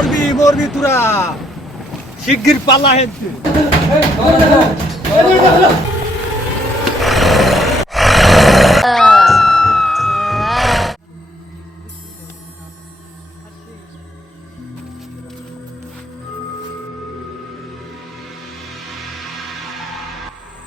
মরবি মরবি তোরা। শিগগির পালা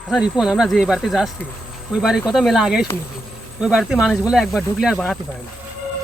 আচ্ছা রিপন আমরা যে বাড়িতে যাচ্ছি ওই বাড়ির কথা মেলা আগেই শুনেছি। ওই বাড়িতে মানুষ বলে একবার ঢুকলে আর বাড়াতে পারে না।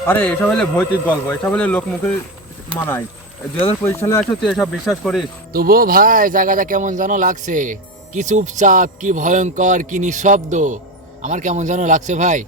আরে এসব হলে ভৌতিক গল্প এসব হলে লোক মুখে মানায়। দুই হাজার পঁচিশ সালে আছো তুই এসব বিশ্বাস করিস? তবুও ভাই জায়গাটা কেমন যেন লাগছে। কি চুপচাপ কি ভয়ঙ্কর কি নিঃশব্দ। আমার কেমন যেন লাগছে ভাই।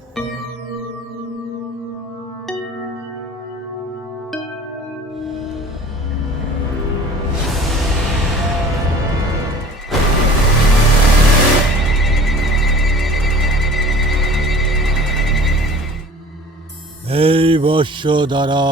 এই বর্ষ দ্বারা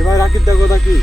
এবার রাকিব দেখো কি?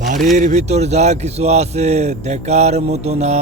বাড়ির ভিতর যা কিছু আছে দেখার মতো না।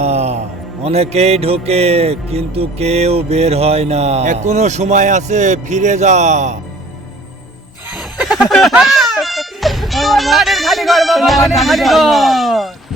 অনেকেই ঢোকে কিন্তু কেউ বের হয় না। এখনও সময় আছে ফিরে যা।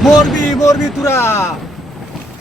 মরবি মরবি তোরা।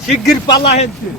শিগগির পালা হেনতে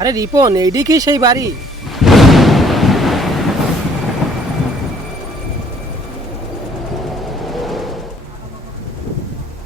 আরে রিপন এইটি কি সেই বাড়ি।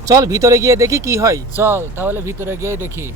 চল ভিতরে গিয়ে দেখি কি হয়। চল, তাহলে ভিতরে গিয়ে দেখি।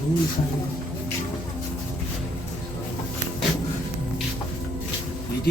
এটি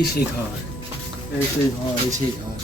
সেই ঘর এই সেই ঘর এই সেই ঘর।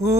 ও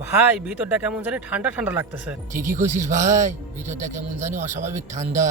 ভাই ভিতরটা কেমন জানি ঠান্ডা ঠান্ডা লাগতেছে। ঠিকই কইছিস ভাই ভিতরটা কেমন জানি অস্বাভাবিক ঠান্ডা।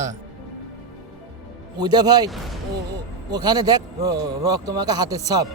ওই দে ভাই ও ও- ওখানে দেখ র- রক্ত মাখা হাতের ছাপ।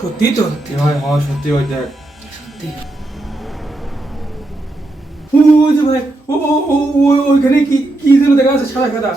সত্যি তো? হয় হ্যাঁ সত্যি ওই দেখ। ওই যে ভাই ও ও ও ও- ওইখানে কি কি যেন দেখা যাচ্ছে সাদা সাদা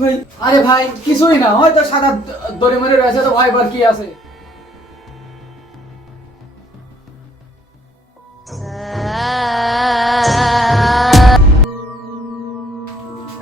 ভাই আরে ভাই কিছুই না হয়তো সাদা দড়ি মরে রয়েছে তো ভাই বার কি আছে?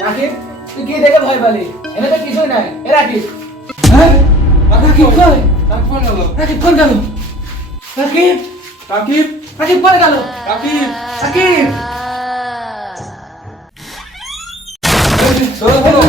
রাকিব তুই কি দেখে ভয় পালি এনে তো কিছুই নাই এ রাকিব হ্যাঁ রাকিব কই ফোন গেল রাকিব কোন গেল রাকিব রাকিব রাকিব কোন গেল রাকিব রাকিব চলো চলো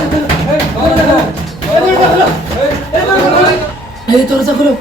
এই দরজা খুলো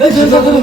এই দরজা খুলো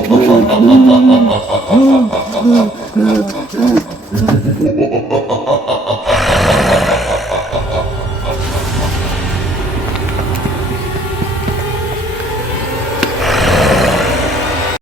ハハハハハ。